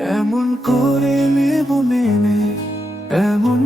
কেমন করে নেব মেনে? এমন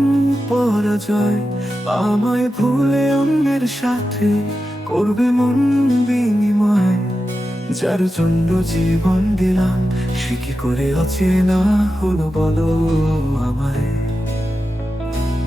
পরাজয়? আমায় ভুলে অন্যের সাথে করবে মন বিনিময়। যার জন্য জীবন দিলাম, সে কি করে অচেনা হলো বলো আমায়?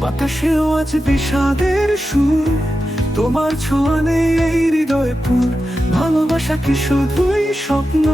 বাতাসেও আছে বিষাদের সুর। তোমার ছোঁয়া এই হৃদয় পুর ভালোবাসা কি শুধুই স্বপ্ন?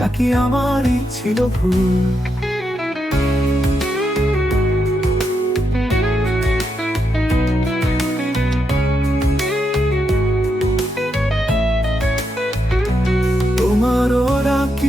নাকি আমারই ছিল ভুল?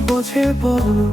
বোঝে বলো?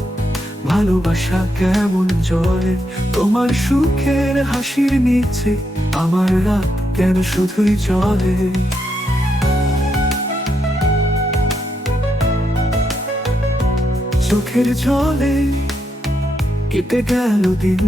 ভালোবাসা কেমন জয়? তোমার সুখের হাসির নিচে আমার রাত কেন শুধুই চলে? চোখের জলে কেটে গেল দিন।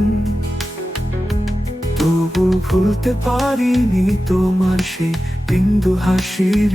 তবু ভুলতে পারিনি তোমার সেই বিন্দু হাসির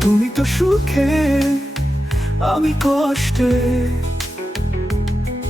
তুমি তো সুখে, আমি কষ্টে।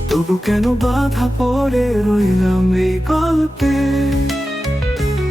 তবু কেন বাধা পড়ে রইলাম এই গল্পে?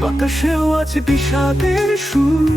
বাতাসেও আছে বিষাদের সুর।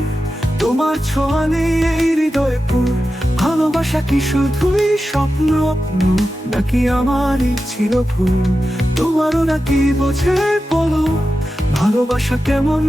তোমার ছোঁয়া নেই এই হৃদয় পুর ভালোবাসা কি শুধুই স্বপ্ন নাকি আমারই ছিল ভুল তোমারও নাকি বোঝে বলো, ভালোবাসা কেমন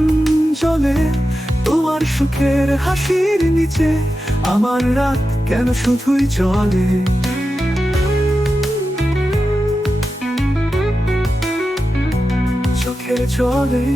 চলে? তোমার সুখের হাসির নিচে আমার রাত কেন শুধুই চলে? চোখের জলে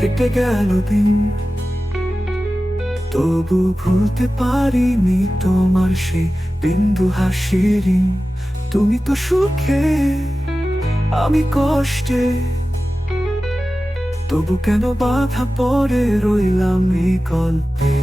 কেটে গেল দিন। তবু ভুলতে পারিনি তোমার সেই বিন্দু হাসির। তুমি তো সুখে, আমি কষ্টে। তবু কেন বাধা পড়ে রইলাম এই গল্পে?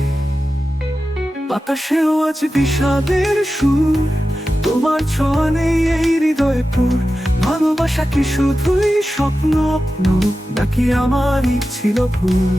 বাতাসেও আজ বিষাদের সুর। তোমার ছোঁয়া নেই এই হৃদয় পুর ভালোবাসা কি শুধুই স্বপ্ন? নাকি আমারই ছিল ভুল?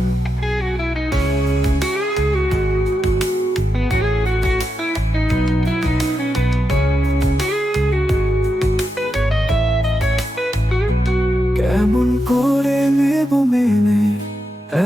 কেমন করে নেব মেনে?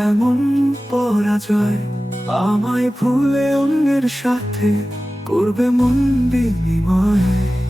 এমন পরাজয় আমায় ভুলে অন্যের সাথে করবে মন বিনিময়।